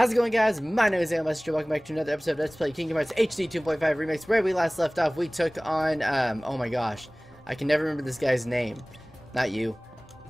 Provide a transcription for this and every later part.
How's it going guys? My name is Master welcome back to another episode of Let's Play Kingdom Hearts HD 2.5 Remix. Where we last left off, we took on, um, oh my gosh, I can never remember this guy's name. Not you.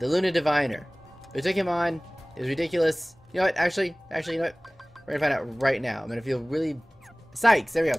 The Luna Diviner. We took him on, it was ridiculous. You know what, actually, actually, you know what? We're gonna find out right now. I'm gonna feel really... Saix, there we go.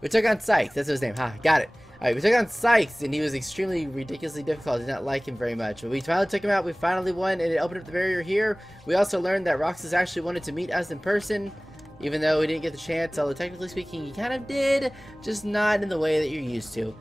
We took on Saix, that's his name, ha, got it. Alright, we took on Saix, and he was extremely ridiculously difficult. I did not like him very much. But we finally took him out, we finally won, and it opened up the barrier here. We also learned that Roxas actually wanted to meet us in person, even though we didn't get the chance, although technically speaking, he kind of did, just not in the way that you're used to.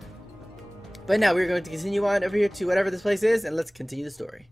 But now we're going to continue on over here to whatever this place is, and let's continue the story.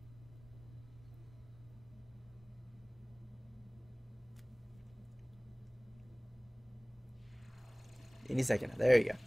Any second. There you go.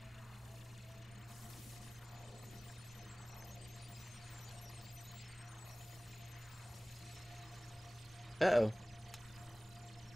Uh-oh.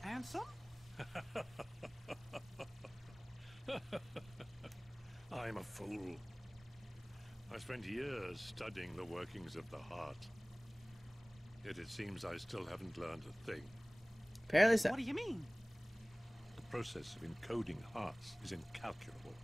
Ansem? I'm a fool. I spent years studying the workings of the heart. Yet it seems I still haven't learned a thing. Apparently so. What do you mean? The process of encoding hearts is incalculable.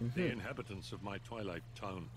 Mm The -hmm. inhabitants of my twilight town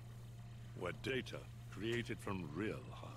were data created from real hearts.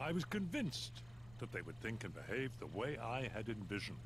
I was convinced that they would think and behave the way I had envisioned.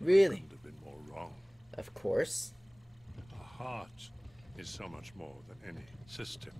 Really? Couldn't have been more wrong. Of course. A heart is so much more than any system.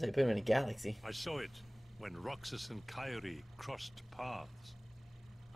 Like putting him in a galaxy. I saw it when Roxas and Kairi crossed paths.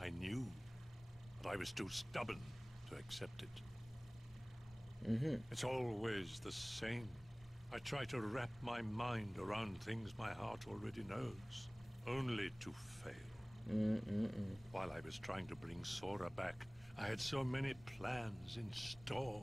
I knew, but I was too stubborn to accept it. Mm-hmm. It's always the same. I try to wrap my mind around things my heart already knows, only to fail. Mm-mm-mm. While I was trying to bring Sora back, I had so many plans in store.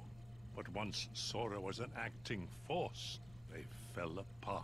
But once Sora was an acting force, they fell apart.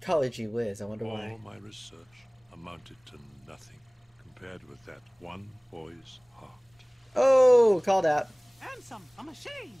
College whiz, I wonder All why. All my research amounted to nothing compared with that one boy's heart. Oh, called out. Ansem, I'm ashamed.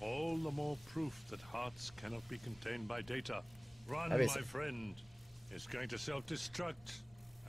All the more proof that hearts cannot be contained by data. Run, my friend. It's going to self-destruct,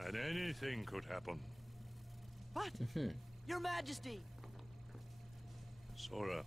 and anything could happen. What? Mm-hmm. Your Majesty. Sora,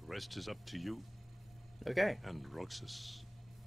the rest is up to you. Okay. And Roxas,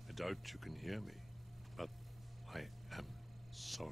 I doubt you can hear me, but I am sorry.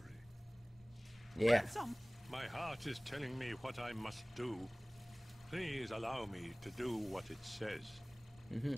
Yeah. Ansem. My heart is telling me what I must do. Please allow me to do what it says. Mm-hmm.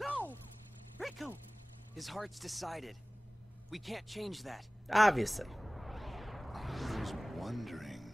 No. Riku. His heart's decided. We can't change that. Obviously. I was wondering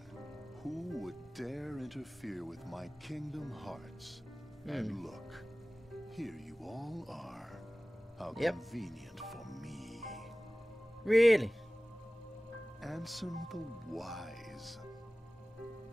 who would dare interfere with my kingdom hearts. Hmm. And look, here you all are. How Yep. convenient for me. Really? Ansem the Wise.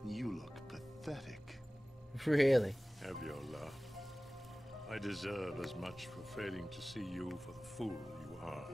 You look pathetic. Really? Have your laugh. I deserve as much for failing to see you for the fool you are.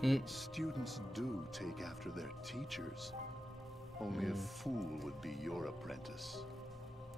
Hmm. Students do take after their teachers. Only a hmm. fool would be your apprentice.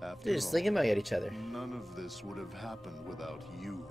After They're just all, thinking about at each other. None of this would have happened without you.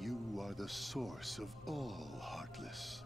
You are the source of all Heartless.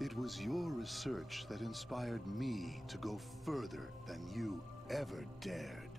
It was your research that inspired me to go further than you ever dared.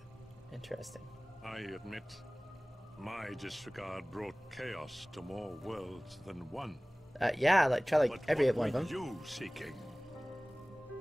Interesting. I admit, my disregard brought chaos to more worlds than one. Uh, yeah, like try like but every what one of were them. you seeking?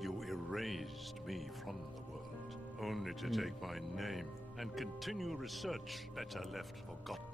You erased me from the world, only to Hmm. take my name and continue research better left forgotten.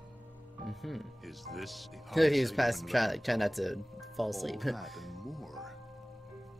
Mm-hmm. Is this the he was answer you past trying like trying not to fall asleep. All that and more.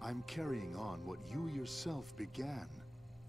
I'm carrying on what you yourself began,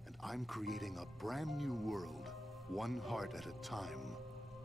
and I'm creating a brand new world, one heart at a time.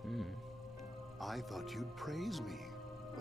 Hmm. I thought you'd praise me,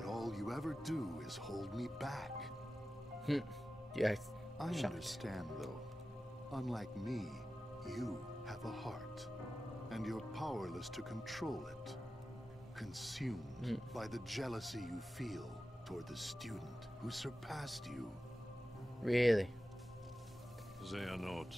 but all you ever do is hold me back. Yeah. I Shocked. understand, though. Unlike me, you have a heart, and you're powerless to control it. Consumed Mm. by the jealousy you feel toward the student who surpassed you. Really? They are not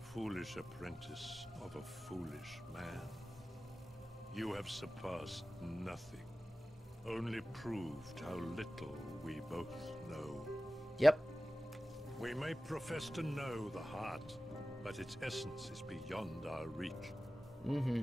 foolish apprentice of a foolish man. You have surpassed nothing, only proved how little we both know. Yep. We may profess to know the heart, but its essence is beyond our reach. Mm-hmm.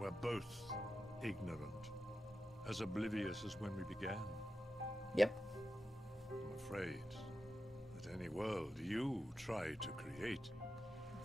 We're both ignorant, as oblivious as when we began. Yep. I'm afraid that any world you try to create,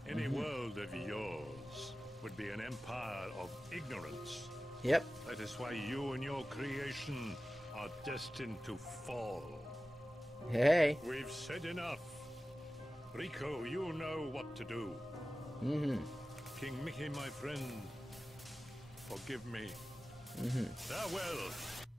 any world of yours, would be an empire of ignorance. Yep. That is why you and your creation are destined to fall. Hey. We've said enough. Riku, you know what to do. Mm-hmm. King Mickey, my friend, forgive me. Mm-hmm. Farewell.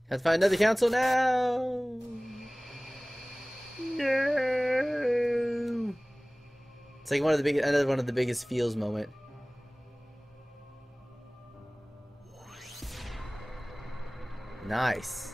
To find another council now. No. It's like one of the big, another one of the biggest feels moment. Nice.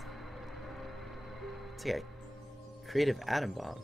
It's a creative atom bomb.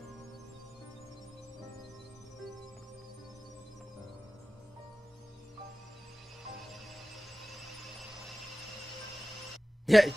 Yeah,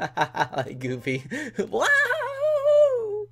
Goofy. wow!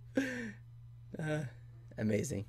Uh, amazing.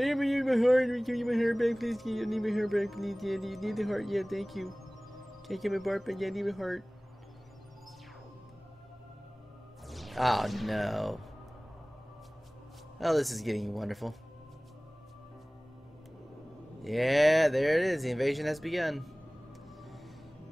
Yeah, I need my heart. Give me my hair back, please. I need my hair back, please. Yeah, you need the heart. Yeah, thank you. Can't get my bar, but yeah, I need my heart. Oh no. Oh, this is getting wonderful. Yeah, there it is. The invasion has begun.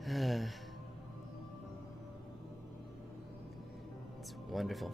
it's wonderful.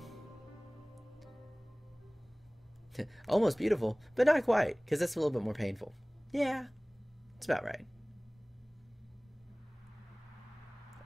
Almost beautiful, but not quite, because that's a little bit more painful. Yeah, it's about right.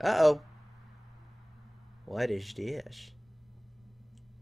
Uh-oh. What is this?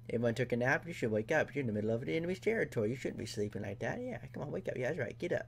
Everyone took a nap. You should wake up. You're in the middle of the enemy's territory. You shouldn't be sleeping like that. Yeah, come on, wake up. Yeah, that's right. Get up.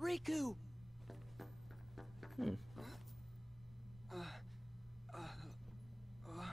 Riku! Hmm. Uh, uh, uh.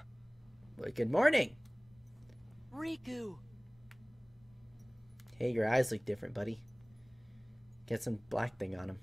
Well, good morning. Riku! Hey, your eyes look different, buddy. Get some black thing on them.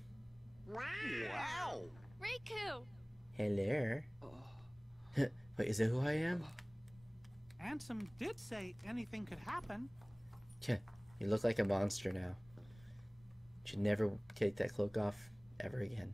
Wow! Riku! Hello. Oh. Wait, is that who I am? Ansem did say anything could happen. Yeah, You look like a monster now. Should never take that cloak off ever again.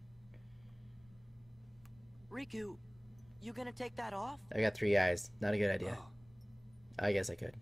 Riku, you gonna take that off? I got three eyes. Not a good idea. Oh, I guess I could.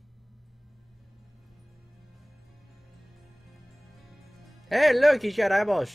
Hey, look, he's got eyeballs.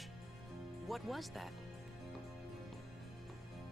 what was that?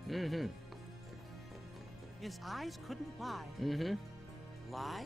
Mm-hmm. His eyes couldn't lie. Mm-hmm. Lie?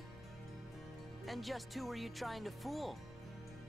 And just who were you trying to fool?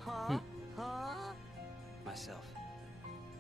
Huh? huh? Myself.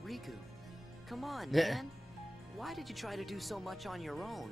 Riku, come on, man. Why did you try to do so much on your own?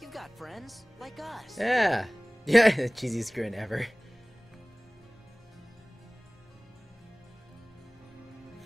You've got friends, like us. Yeah. Yeah, the cheesiest grin ever.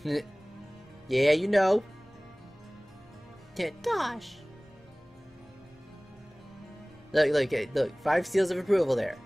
yeah, you know. Yeah, Gosh. Look, look, look. Five seals of approval there.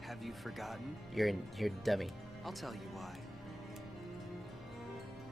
Have you forgotten? You're in, you're dummy. I'll tell you why.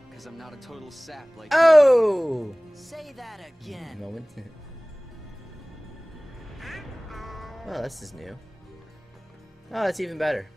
Because I'm not a total sap like Oh! Say that again. Moment. oh, this is new. Oh, that's even better.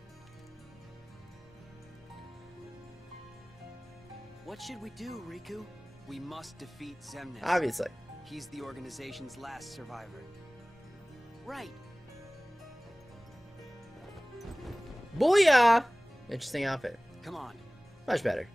What should we do, Riku? We must defeat Xemnas. Obviously. He's the organization's last survivor. Right. Booyah! Interesting outfit. Come on. Much better.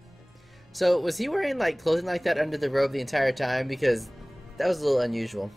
So, was he wearing like clothing like that under the robe the entire time? Because that was a little unusual.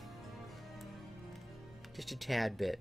Just a tad bit.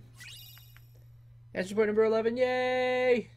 Answer point number 11, yay!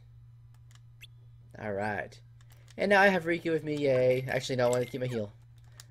Alright. And now I have Riku with me, yay. Actually, no, I want to keep my heal.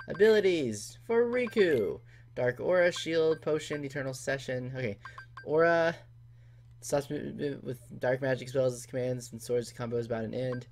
Abilities for Riku. Dark Aura, Shield, Potion, Eternal Session. Okay. Aura. Stops with dark magic spells, as commands, and swords combos about an end.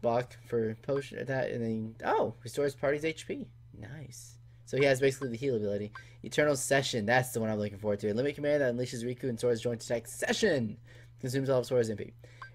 Bach for potion that, and then oh, restores party's HP. Nice. So he has basically the heal ability. Eternal Session, that's the one I'm looking forward to. A limit command that unleashes Riku and Sora's joint attack session. Consumes all of Sora's MP.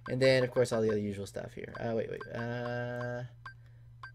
And then, of course, all the other usual stuff here. Uh, wait, wait. Uh,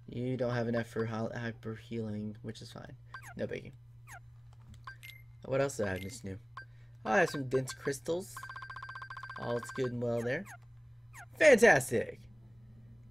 you don't have enough for hyper healing, which is fine. No biggie. What else do I have new? Oh, I have some dense crystals. All's good and well there. Fantastic!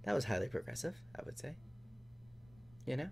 That was highly progressive, I would say. You know?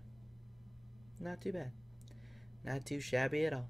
Not too bad. Not too shabby at all.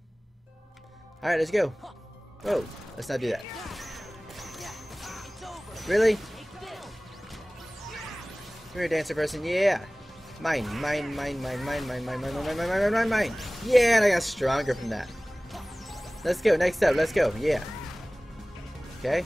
Alright, let's go. Whoa, let's not do that. Really? You're a dancer person, yeah. Mine, mine, mine, mine, mine, mine, mine, mine, mine, mine, mine, mine, mine, mine. Yeah, and I got stronger from that. Let's go, next up, let's go, yeah. Okay.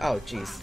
Oh, jeez.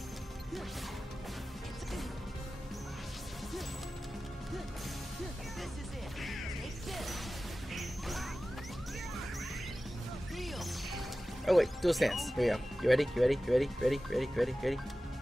Oh wait, dual stance. Here we go. You ready? You ready? You ready? Ready? Ready? Ready? Ready?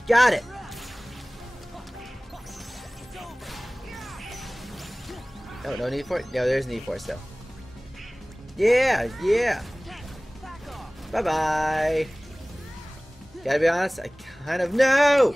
Got it! No, no need for it? No, there's need for it still. Yeah, yeah! Bye-bye! Gotta be honest, I kind of know!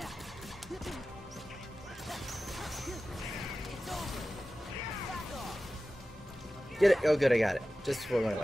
Get it! Oh good, I got it. Just before it went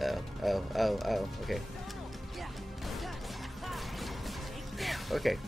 Oh, oh, oh, oh, okay. Okay.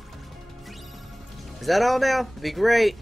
Is that all now? It'd be great.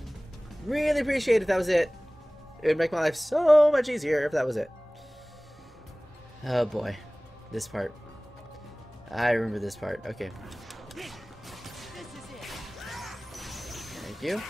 Really appreciate if that was it. It would make my life so much easier if that was it. Oh boy. This part. I remember this part. Okay. Thank you.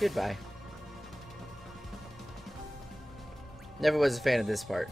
Goodbye. Never was a fan of this part.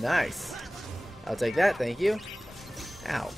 Nice. I'll take that, thank you. Ow.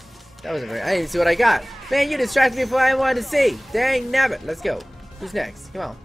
That wasn't very- I didn't see what I got. Man, you distracted me from what I wanted to see. Dang nabbit. Let's go. Who's next? Come on.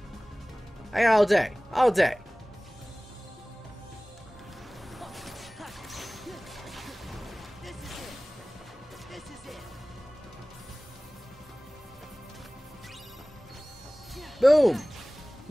I got all day. All day.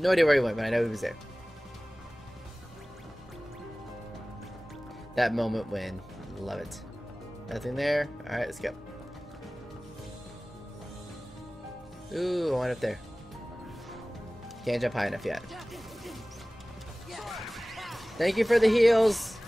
No idea where he went, but I know he was there. That moment when, love it. Nothing there. Alright, let's go. Ooh, I went up there. Can't jump high enough yet. Thank you for the heals.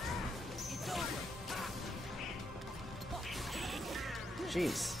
Jeez.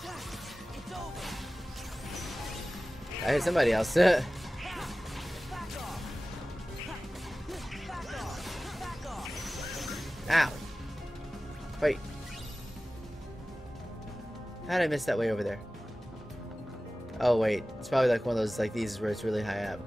I hit somebody else. Ow. Wait. How did I miss that way over there? Oh wait, it's probably like one of those like these where it's really high up.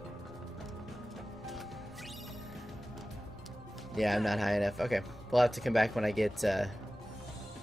Yeah, I'm not high enough. Okay, we'll have to come back when I get uh,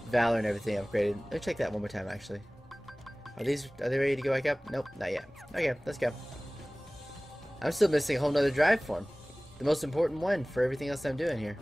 Valor and everything upgraded. Let's check that one more time actually. Are these, are they ready to go back up? Nope, not yet. Okay, let's go. I'm still missing a whole nother drive form. The most important one for everything else I'm doing here.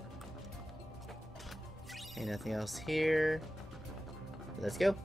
Okay, nothing else here. Let's go.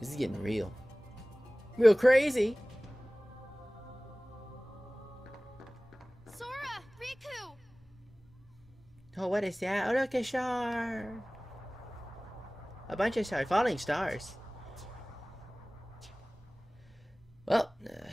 This is getting real. Real crazy. Sora! Riku! Oh, what is that? Oh, look, a star. A bunch of stars. Falling stars. Well. Uh,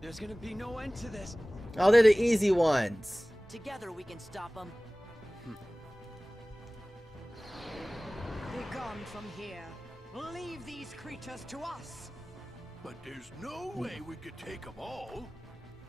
There's gonna be no end to this. oh, they're the easy ones. Together we can stop them. Be gone from here. Leave these creatures to us. But there's no way we could take them all.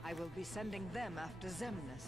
I will be sending them after Xemnas.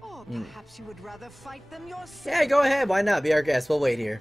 Or Hmm. perhaps you would rather fight them yourself. Yeah, go ahead. Why not? Be our guest. We'll wait here.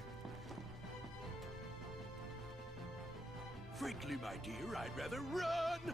Frankly, my dear, I'd rather run.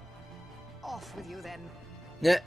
Off with you then. Nah.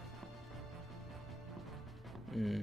Hmm.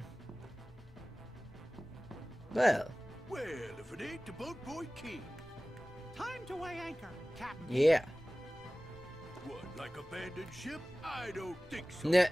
Well. Well, if it ain't the Boat Boy King. Time to weigh anchor, Captain. Yeah. What, like abandoned ship? I don't think so. Nah.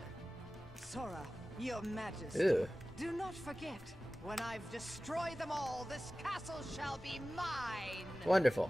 Sora, your majesty. Ew. Do not forget, when I've destroyed them all, this castle shall be mine. Wonderful.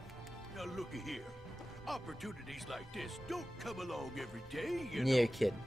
Now looky here. Opportunities like this don't come along every day, you know. You're kidding.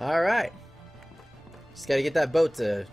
Alright. Just gotta get that boat to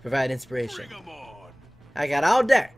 provide inspiration. Bring 'em on. I got all day.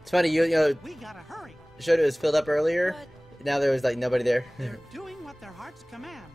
It's funny, you, you know, We gotta hurry. showed it was filled up earlier. But Now there was like nobody there. They're doing what their hearts command.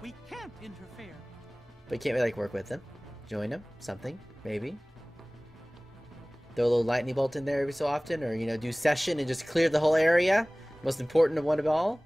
We can't interfere. but can't we like work with them? Join them? Something? Maybe? Throw a little lightning bolt in there every so often? Or, you know, do session and just clear the whole area? Most important of one of all?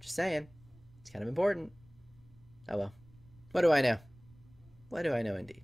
Just saying. It's kind of important. Oh well. What do I know? What do I know indeed?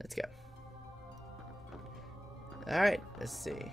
Let's go. Alright, let's see.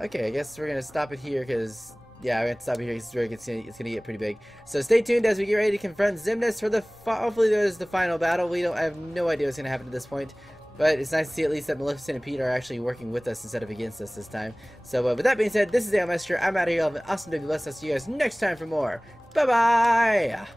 Okay, I guess we're gonna stop it here because yeah, we're gonna stop it here because it's gonna, it's gonna get pretty big. So stay tuned as we get ready to confront Xemnas for the hopefully there's the final battle. We don't I have no idea what's gonna happen at this point. But it's nice to see at least that Maleficent and Pete are actually working with us instead of against us this time. So uh, with that being said, this is Al Messenger. I'm out of here. I'll have an awesome day. Bless us. See you guys next time for more. 拜拜呀。